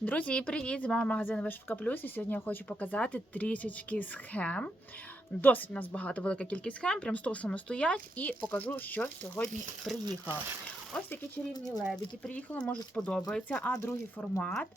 Друзі, привіт! З вами магазин Вишивка Плюс. І сьогодні я хочу показати трішечки схем. Досить у нас багато, велика кількість схем, прям стосами стоять, і покажу, що сьогодні приїхало. Ось такі чарівні лебеді приїхали, може сподобається. А другий формат.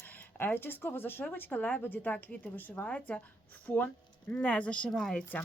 Е, Часткова зашивочка, лебеді та квіти вишиваються, фон не зашивається.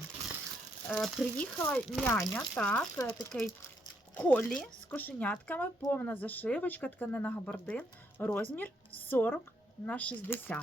Е, Приїхала няня, так, е, такий колі з кошенятками, повна зашивочка, тканина габардин, розмір 40 на 60.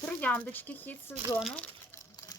Трояндочки хід сезону.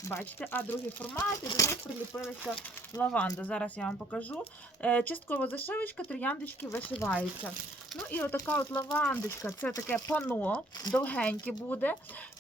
Бачите, а другий формат, і до них приліпилася лаванда. Зараз я вам покажу. Е, Частково зашивочка, трояндочки вишиваються. Ну і отака от лавандочка, це таке пано, довгеньке буде.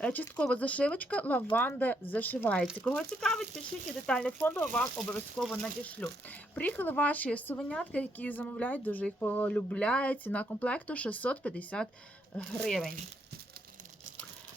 Е, Частково зашивочка, лаванда зашивається. Кого цікавить, пишіть і детальне фото вам обов'язково надішлю. Приїхали ваші совенятки, які замовляють, дуже їх полюбляють. Ціна комплекту 650 гривень.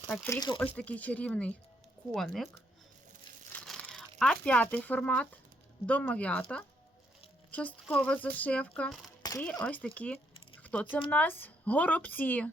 Так, приїхав ось такий чарівний коник. А п'ятий формат домов'ята. Часткова зашивка. І ось такі, хто це в нас? Горобці.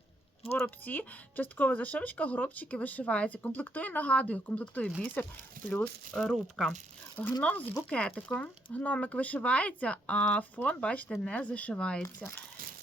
Горобці, часткова зашивочка, горобчики вишиваються. Комплектує, нагадую, комплектує бісер плюс рубка. Гном з букетиком. Гномик вишивається, а фон, бачите, не зашивається.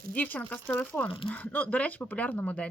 Дівчинка з телефоном. Ну, до речі, популярна модель.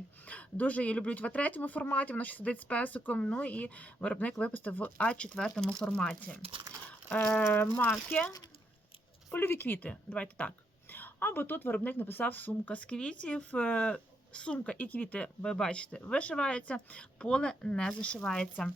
Дуже її люблять в А3 форматі, вона ще сидить з песиком. Ну і виробник випустив в А4 форматі. Е, маки, польові квіти. Давайте так. Або тут виробник написав сумка з квітів. Е, Сумка і квіти, ви бачите, вишиваються, поле не зашивається.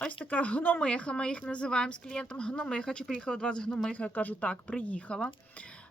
Ось така гномиха, ми їх називаємо з клієнтом. Гномиха, чи приїхала до вас гномиха? Я кажу, так, приїхала.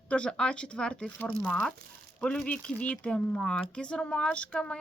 Тож А4 формат. Польові квіти маки з ромашками.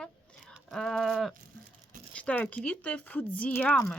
Е, читаю квіти фудзіями.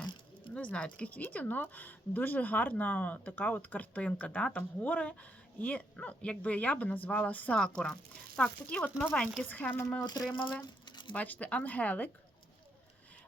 Не знаю таких квітів, але дуже гарна така от картинка. Да? Там гори. І, ну, якби я би назвала сакура. Так, такі от новенькі схеми ми отримали. Бачите, ангелик.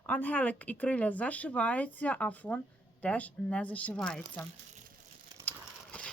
Ангелик і криля зашиваються, а фон теж не зашивається.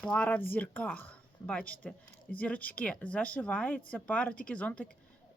Пара в зірках. Бачите, зірочки зашиваються, пара тільки зонтик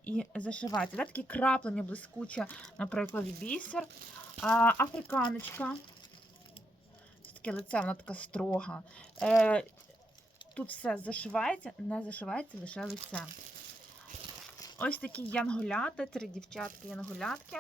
і зашивається. Да, такі краплення блискуче, наприклад, бісер. А, африканочка. Це таке лице, вона така строга. Е, тут все зашивається, не зашивається лише лице. Ось такі янголята, три дівчатки янголятки,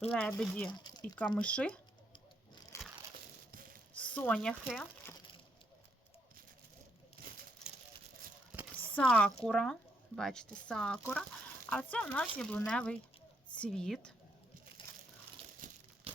лебеді і камиши, соняхи, сакура. Бачите, сакура. А це у нас яблуневий цвіт,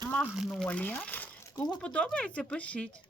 магнолія. Кого подобається, пишіть.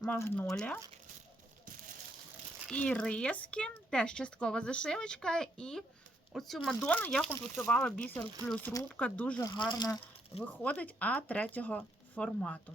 Магнолія. І риски, теж часткова зашивочка. І оцю мадону я комплектувала бісер плюс рубка. Дуже гарно виходить, а третього формату.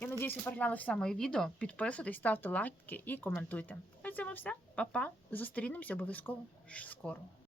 Я надіюсь, ви переглянули все моє відео. Підписуйтесь, ставте лайки і коментуйте. На цьому все. Па-па. Зустрінемось обов'язково скоро.